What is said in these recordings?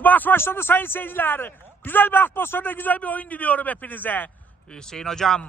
maç başladı sayın seyirciler. Güzel bir atmosferde güzel bir oyun diliyorum hepinize. Hüseyin hocam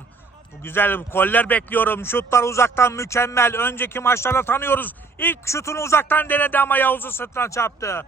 bu güzel koller bekliyorum. Şutlar uzaktan mükemmel. Önceki maçlarda tanıyoruz. İlk şutunu uzaktan denedi ama Yavuz'un sırtına çarptı.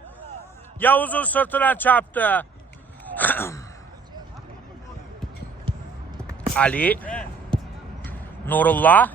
Yavuz'un sırtına çarptı. Ali. Nurullah.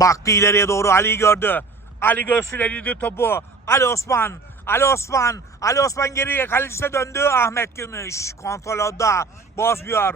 Baktı ileriye doğru Ali'yi gördü. Ali göğsüyle topu. Ali Osman. Ali Osman. Ali Osman geriye kalecisine döndü. Ahmet Gümüş. Kontrol odda. Bozmuyor.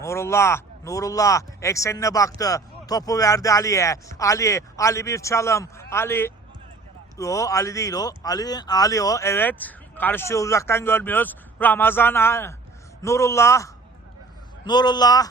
Nurullah. Nurullah eksenine baktı. Topu verdi Ali'ye. Ali. Ali bir çalım. Ali. O Ali değil o. Ali Ali o. Evet. Karşı uzaktan görmüyoruz. Ramazan Nurullah. Nurullah.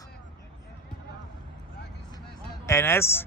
Enes.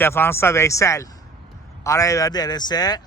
Defansa Veysel. Araya verdi Enes'e.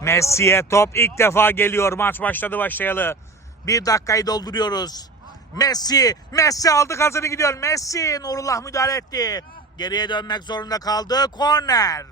Messi'ye top ilk defa geliyor. Maç başladı başlayalı. Bir dakikayı dolduruyoruz. Messi. Messi aldı kazanı gidiyor. Messi. Nurullah müdahale etti. Geriye dönmek zorunda kaldı. Korner.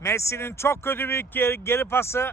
Messi'nin çok kötü bir geri, geri pası.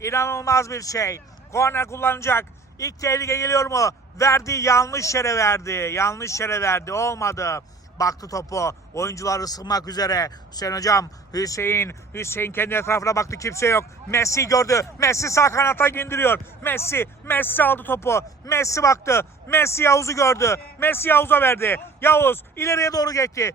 İnanılmaz bir şey. Korner kullanacak. İlk tehlike geliyor mu? Verdi yanlış yere verdi. Yanlış yere verdi. Olmadı. Baktı topu. Oyuncular ısınmak üzere. Hüseyin hocam. Hüseyin. Hüseyin kendi etrafına baktı. Kimse yok. Messi gördü. Messi sağ kanata indiriyor. Messi. Messi aldı topu. Messi baktı. Messi Yavuz'u gördü. Messi Yavuz'a verdi. Yavuz ileriye doğru geçti.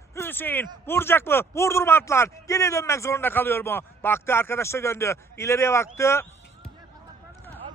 Hüseyin vuracak mı? Vurdurmadılar. Geriye dönmek zorunda kalıyor mu? Baktı arkadaşlar döndü. İleriye baktı.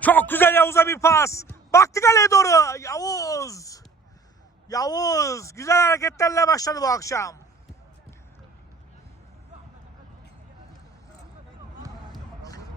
Çok güzel Yavuz'a bir pas. Baktı kaleye doğru. Yavuz. Yavuz güzel hareketlerle başladı bu akşam.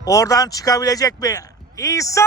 Oradan çıkabilecek mi? İsa!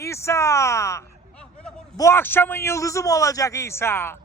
İsa! Bu akşamın yıldızı mı olacak İsa?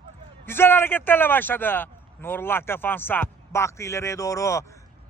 Güzel hareketlerle başladı. Nurullah defansa. Baktı ileriye doğru.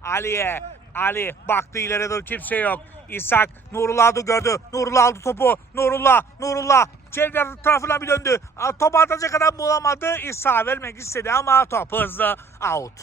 Ali'ye. Ali baktı ileriye doğru kimse yok. İshak Nurullah'ı gördü. Nurullah aldı topu. Nurullah, Nurullah. Çevre tarafına bir döndü. A, Topu atacak adam bulamadı. İsa vermek istedi ama top hızlı out.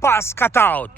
Pas cut out.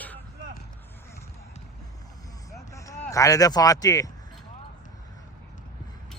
Kalede Fatih.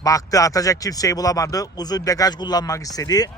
Baktı atacak kimseyi bulamadı. Uzun degaj kullanmak istedi.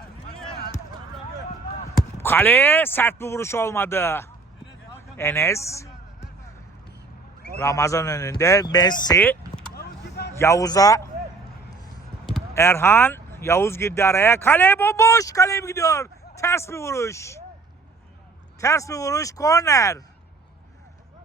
Kaleye sert bir vuruş olmadı. Enes. Ramazan önünde Messi. Yavuz'a. Erhan. Yavuz girdi araya. Kale bomboş. Kaleye gidiyor? Ters bir vuruş. Ters bir vuruş. Korner.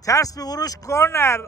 Ters bir vuruş. Korner.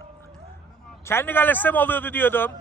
Kendi kalesine mi oluyordu diyordum.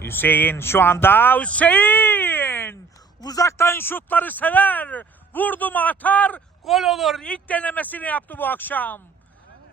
Hüseyin şu anda Hüseyin uzaktan şutları sever. Vurdu mu atar gol olur. İlk denemesini yaptı bu akşam.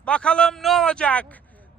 Bakalım ne olacak?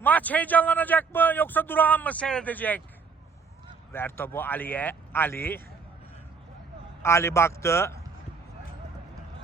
Maç heyecanlanacak mı yoksa durağan mı seyredecek? Ver topu Ali'ye. Ali. Ali baktı.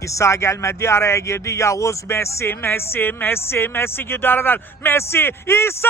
İsa gelmedi araya girdi. Yavuz Messi, Messi, Messi, Messi girdi aradan. Messi, İsa!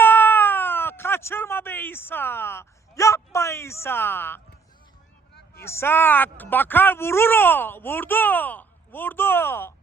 Kaçırma be İsa! Yapma İsa! İsa bakar vurur o. Vurdu. Vurdu.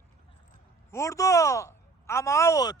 Vurdu. Ama out.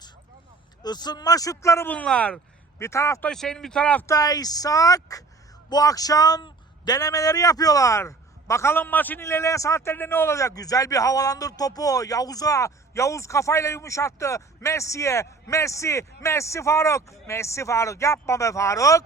Isınma şutları bunlar. Bir tarafta Hüseyin bir tarafta İshak. Bu akşam denemeleri yapıyorlar. Bakalım maçın ilerleyen saatlerinde ne olacak? Güzel bir havalandır topu. Yavuz'a. Yavuz kafayla yumuşattı. Messi'ye. Messi. Messi Faruk. Messi Faruk. Yapma be Faruk.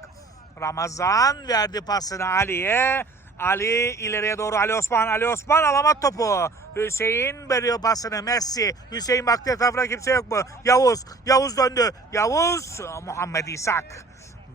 Ramazan verdi pasını Ali'ye. Ali ileriye doğru Ali Osman. Ali Osman alamadı topu. Hüseyin veriyor pasını Messi. Hüseyin baktı etrafına kimse yok mu? Yavuz. Yavuz döndü. Yavuz. Muhammed İshak.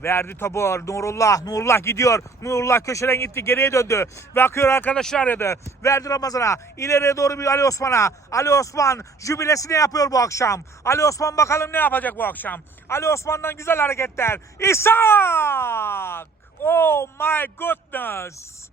Verdi topu Nurullah. Nurullah gidiyor. Nurullah köşeden gitti. Geriye döndü. Bakıyor arkadaşlar aradı. Verdi Ramazan'a. İleriye doğru bir Ali Osman'a. Ali Osman jübilesini yapıyor bu akşam. Ali Osman bakalım ne yapacak bu akşam. Ali Osman'dan güzel hareketler. İshak! Oh my goodness!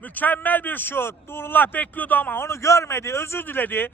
Mükemmel bir şut. Nurullah bekliyordu ama onu görmedi. Özür diledi.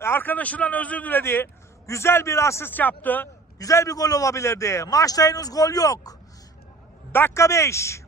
Arkadaşından özür diledi. Güzel bir asist yaptı. Güzel bir gol olabilirdi. Maçta henüz gol yok. Dakika 5.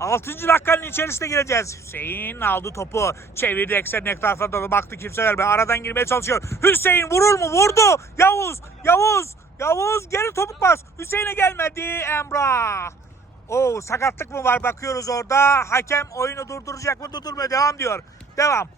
6. dakikanın içerisine gireceğiz. Hüseyin aldı topu. Çevirdi eksenin etrafına doğru baktı kimse vermiyor. Aradan girmeye çalışıyor. Hüseyin vurur mu? Vurdu. Yavuz. Yavuz. Yavuz geri topuk pas. Hüseyin'e gelmedi. Emrah. Oo sakatlık mı var bakıyoruz orada. Hakem oyunu durduracak mı? Durdurmuyor. Devam diyor. Devam.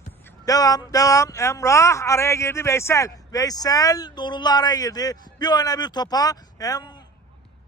Devam, devam. Emrah araya girdi Veysel. Veysel Nurullah araya girdi. Bir oyuna bir topa. Em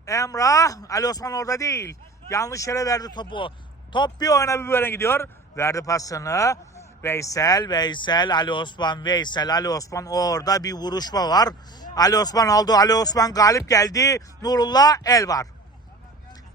Emrah, Ali Osman orada değil. Yanlış yere verdi topu. Top bir oyuna bir böyle gidiyor. Verdi pasını. Veysel, Veysel, Ali Osman, Veysel, Ali Osman orada bir vuruşma var. Ali Osman aldı. Ali Osman galip geldi. Nurullah el var.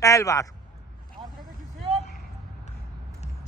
El var.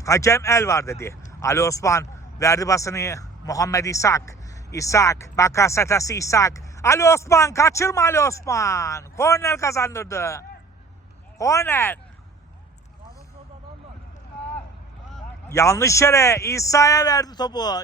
Hakem el var dedi. Ali Osman verdi basını Muhammed İshak. İshak. Bakasetası İshak. Ali Osman kaçırma Ali Osman. Korner kazandırdı. Korner. Yanlış yere İsa'ya verdi topu.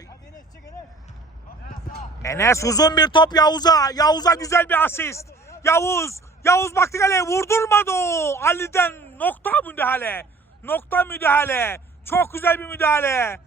Enes uzun bir top Yavuz'a. Yavuz'a güzel bir asist. Yavuz. Yavuz baktı kaleye vurdurmadı o. Ali'den nokta müdahale. Nokta müdahale. Çok güzel bir müdahale.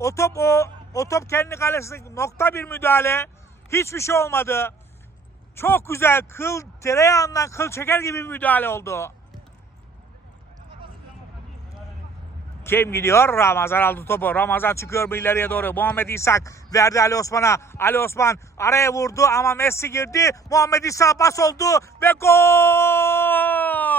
O top o o top kendi kalesine nokta bir müdahale. Hiçbir şey olmadı. Çok güzel kıl tereyağından kıl çeker gibi bir müdahale oldu. Kim gidiyor? Ramazan aldı topu. Ramazan çıkıyor bu ileriye doğru. Muhammed İshak verdi Ali Osman'a. Ali Osman araya vurdu ama Messi girdi. Muhammed İshak bas oldu ve gol!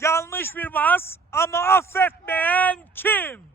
Yanlış bir bas ama affetmeyen kim?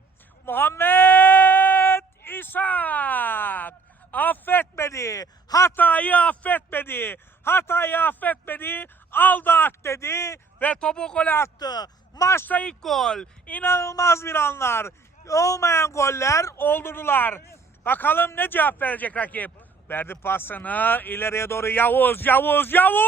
Muhammed İshak affetmedi. Hatayı affetmedi. Hatayı affetmedi. Aldı at dedi ve topu gole attı. Maçta ilk gol. İnanılmaz bir anlar. Olmayan goller oldurdular. Bakalım ne cevap verecek rakip. Verdi pasını ileriye doğru Yavuz, Yavuz, Yavuz.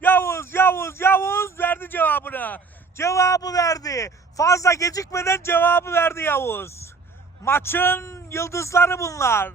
Yavuz, Yavuz, Yavuz verdi cevabını. Cevabı verdi. Fazla gecikmeden cevabı verdi Yavuz. Maçın yıldızları bunlar.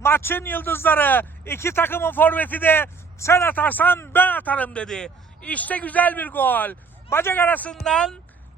Maçın yıldızları. İki takımın forveti de sen atarsan ben atarım dedi. İşte güzel bir gol. Bacak arasından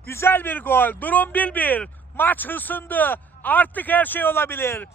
güzel bir gol. Durum 1-1. Maç ısındı. Artık her şey olabilir.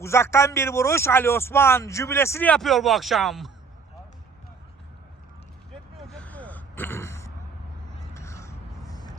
Uzaktan bir vuruş Ali Osman jübilesini yapıyor bu akşam.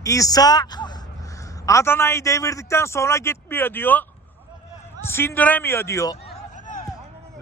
İsa Adana'yı devirdikten sonra gitmiyor diyor. Sindiremiyor diyor.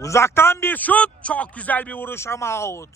Uzaktan bir şut. Çok güzel bir vuruş ama out.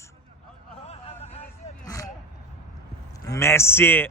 Messi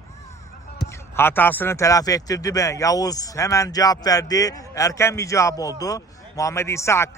hatasını telafi ettirdi mi? Yavuz hemen cevap verdi. Erken bir cevap oldu. Muhammed İshak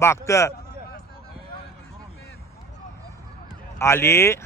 baktı. Ali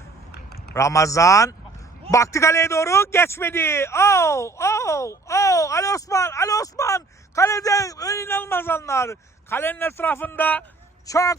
Ramazan baktı kaleye doğru geçmedi. Oh, oh. Ali Osman, Ali Osman kalede ön inanılmaz anlar. Kalenin etrafında çok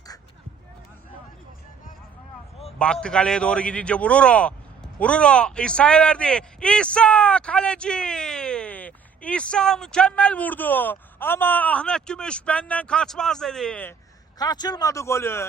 Baktı kaleye doğru gidince vurur o. Vurur o. İsa'ya verdi. İsa kaleci. İsa mükemmel vurdu. Ama Ahmet Gümüş benden kaçmaz dedi. Kaçırmadı golü.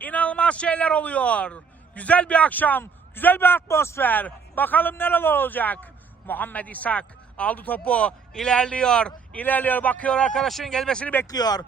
İnanılmaz şeyler oluyor. Güzel bir akşam. Güzel bir atmosfer. Bakalım neler olacak. Muhammed İshak aldı topu. ilerliyor. İlerliyor. Bakıyor arkadaşının gelmesini bekliyor.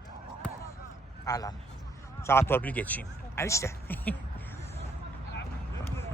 Alan. Saat torpil geçeyim. Yani işte.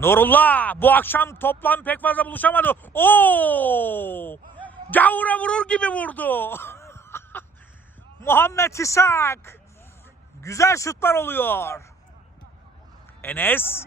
Nurullah bu akşam toplam pek fazla buluşamadı. Oo! Gavura vurur gibi vurdu. Muhammed İshak. Güzel şutlar oluyor. Enes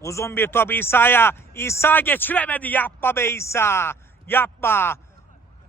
uzun bir top İsa'ya. İsa geçiremedi. Yapma be İsa. Yapma.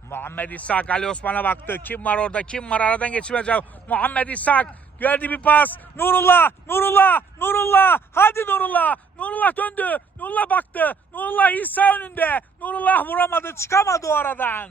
Muhammed İshak Ali Osman'a baktı. Kim var orada? Kim var? Aradan geçirmeyecek. Muhammed İshak geldi bir pas. Nurullah, Nurullah, Nurullah. Hadi Nurullah. Nurullah döndü. Nurullah baktı. Nurullah İsa önünde. Nurullah vuramadı. Çıkamadı o aradan.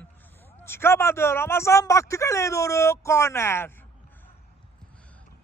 Çıkamadı. Ramazan baktı kaleye doğru. Korner.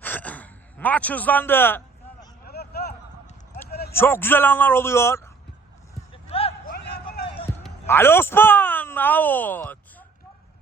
Maç hızlandı. Çok güzel anlar oluyor. Ali Osman out.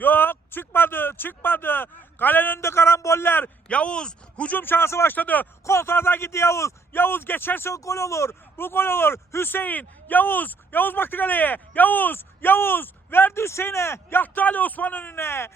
Yok çıkmadı çıkmadı. Kalenin önünde karamboller. Yavuz hücum şansı başladı. Kontradan gitti Yavuz. Yavuz geçerse gol olur. Bu gol olur. Hüseyin, Yavuz, Yavuz baktı kaleye. Yavuz, Yavuz verdi Hüseyin'e. Yattı Ali Osman önüne.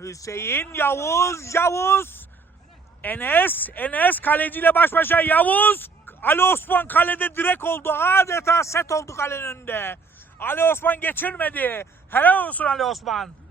Hüseyin, Yavuz, Yavuz. Enes, Enes kaleciyle baş başa Yavuz. Ali Osman kalede direk oldu. Adeta set oldu kalenin önünde. Ali Osman geçirmedi. Helal olsun Ali Osman.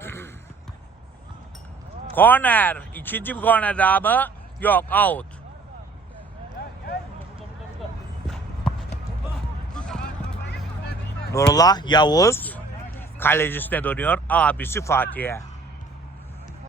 Korner. İkinci bir korner daha mı? Yok out. Nurullah Yavuz kalecisine dönüyor. Abisi Fatih'e.